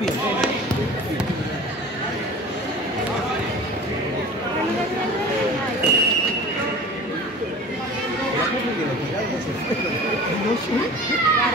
Claro,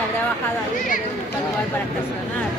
habrá bajado lugar para estacionar.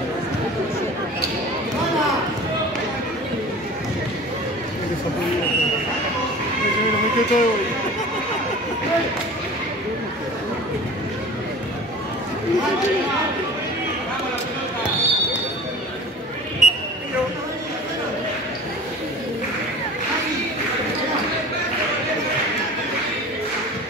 Quedo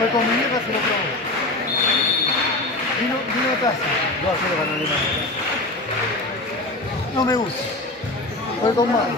Fue con mierda se lo probó. Vino, vino Tassi. 2 a 0 para No me gusta. Fue con mal.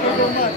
Fue con mal.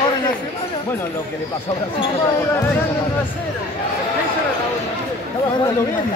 Ahora en la semana. Bueno, lo que le pasó a Brasil. No, no, no, no, Estaba jugando bien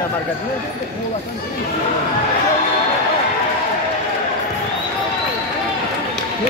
Sí,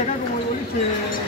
acá como el boliche...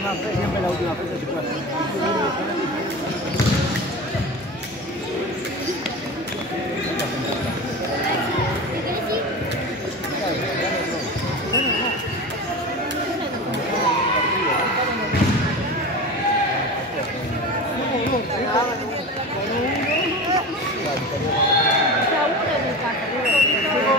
última fe, siempre la última fe.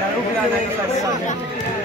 La dupla de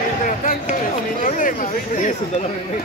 Mientras tanto, mi problema, ¿viste? Es un dolor de Es